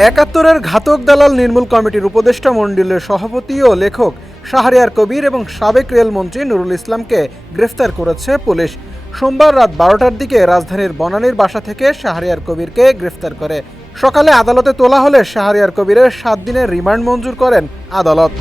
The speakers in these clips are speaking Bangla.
একাত্তরের ঘাতক দালাল নির্মূল কমিটির উপদেষ্টা মণ্ডলের সভাপতি ও লেখক শাহরিয়ার কবির এবং সাবেক রেলমন্ত্রী নুরুল ইসলামকে গ্রেফতার করেছে পুলিশ। সোমবার রাত বারোটার দিকে রাজধানীর বনানীর বাসা থেকে শাহরিয়ার কবিরকে গ্রেফতার করে। সকালে আদালতে তোলা হলে শাহরিয়ার কবিরের সাত দিনের রিমান্ড মঞ্জুর করেন আদালত।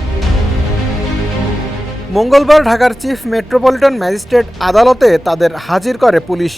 মঙ্গলবার ঢাকার চিফ মেট্রোপলিটন ম্যাজিস্ট্রেট আদালতে তাদের হাজির করে পুলিশ।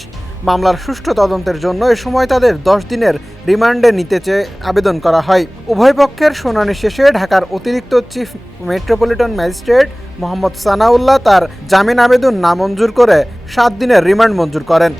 মামলার সুষ্ঠু তদন্তের জন্য এ সময় তাদের দশ দিনের রিমান্ডে নিতে চেয়ে আবেদন করা হয়। উভয় পক্ষের শুনানি শেষে ঢাকার অতিরিক্ত chief metropolitan magistrate Mohammad Sanaullah তার জামিন আবেদন নামঞ্জুর করে সাত দিনের রিমান্ড মঞ্জুর করেন।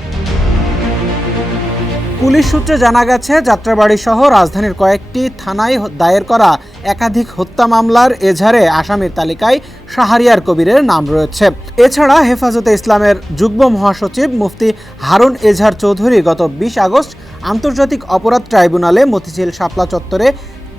পুলিশ সূত্রে জানা গেছে, যাত্রাবাড়ি সহ রাজধানীর কয়েকটি থানায় দায়ের করা একাধিক হত্যা মামলার এঝারে আসামির তালিকায় শাহরিয়ার কবিরের নাম রয়েছে। এছাড়া হেফাজতে ইসলামের যুগ্ম মহাসচিব মুফতি হারুন এজাহার চৌধুরী গত বিশ আগস্ট আন্তর্জাতিক অপরাধ ট্রাইব্যুনালে মতিঝিল শাপলা চত্বরে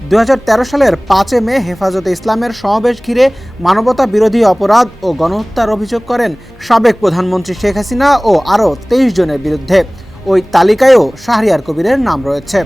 দু হাজার তেরো সালের পাঁচে মে হেফাজতে ইসলামের সমাবেশ ঘিরে মানবতা বিরোধী অপরাধ ও গণহত্যার অভিযোগ করেন সাবেক প্রধানমন্ত্রী শেখ হাসিনা ও আরও তেইশ জনের বিরুদ্ধে। ওই তালিকায়ও শাহরিয়ার কবিরের নাম রয়েছে।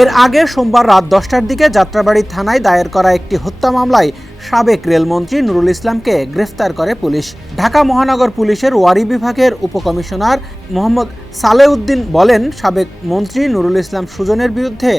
এর আগে সোমবার রাত দশটার দিকে যাত্রাবাড়ি থানায় দায়ের করা একটি হত্যা মামলায় সাবেক রেলমন্ত্রী নুরুল ইসলামকে গ্রেফতার করে পুলিশ। ঢাকা মহানগর পুলিশের ওয়ারি বিভাগের উপকমিশনার মোহাম্মদ সালেউদ্দিন বলেন, সাবেক মন্ত্রী নুরুল ইসলাম সুজনের বিরুদ্ধে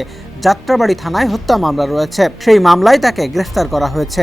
যাত্রাবাড়ি থানায় হত্যা মামলা রয়েছে। সেই মামলায় তাকে গ্রেফতার করা হয়েছে।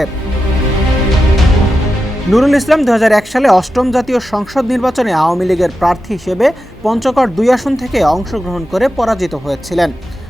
নুরুল ইসলাম দু হাজার এক সালে অষ্টম জাতীয় সংসদ নির্বাচনে আওয়ামী লীগের প্রার্থী হিসেবে পঞ্চগড় দুই আসন থেকে অংশগ্রহণ করে পরাজিত হয়েছিলেন।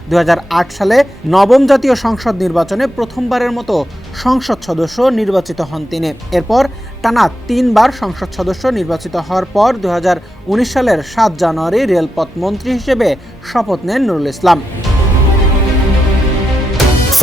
দু হাজার আট সালে নবম জাতীয় সংসদ নির্বাচনে প্রথমবারের মতো সংসদ সদস্য নির্বাচিত হন তিনি। এরপর টানা তিনবার সংসদ সদস্য নির্বাচিত হওয়ার পর দু হাজার উনিশ সালের সাত জানুয়ারি রেলপথ মন্ত্রী হিসেবে শপথ নেন Nurul Islam.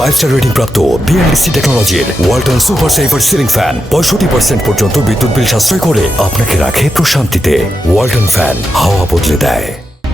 Five star rating প্রাপ্ত বিএনডিসি টেকনোলজির Walton super saver ceiling fan পঁয়ষট্টি পার্সেন্ট পর্যন্ত বিদ্যুৎ বিল সাশ্রয় করে আপনাকে রাখে প্রশান্তিতে। ওয়ালটন ফ্যান হাওয়া বদলে দেয়।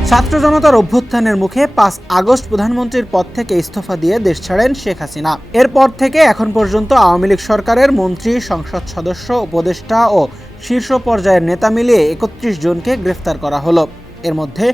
ছাত্র জনতার অভ্যুত্থানের মুখে পাঁচ আগস্ট প্রধানমন্ত্রীর পদ থেকে ইস্তফা দিয়ে দেশ ছাড়েন শেখ হাসিনা। এরপর থেকে এখন পর্যন্ত আওয়ামী লীগ সরকারের মন্ত্রী, সংসদ সদস্য, উপদেষ্টা ও শীর্ষ পর্যায়ের নেতা মিলিয়ে একত্রিশ জনকে গ্রেফতার করা হলো। এর মধ্যে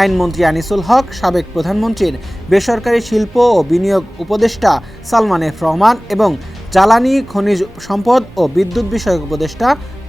আইনমন্ত্রী আনিসুল হক, সাবেক প্রধানমন্ত্রীর বেসরকারি শিল্প ও বিনিয়োগ উপদেষ্টা সালমান এফ রহমান এবং জ্বালানি, খনিজ সম্পদ ও বিদ্যুৎ বিষয়ক উপদেষ্টা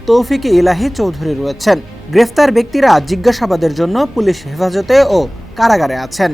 তৌফিক ইলাহি চৌধুরী রয়েছেন। গ্রেফতার ব্যক্তিরা জিজ্ঞাসাবাদের জন্য পুলিশ হেফাজতে ও কারাগারে আছেন।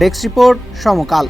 Desk report Samakal.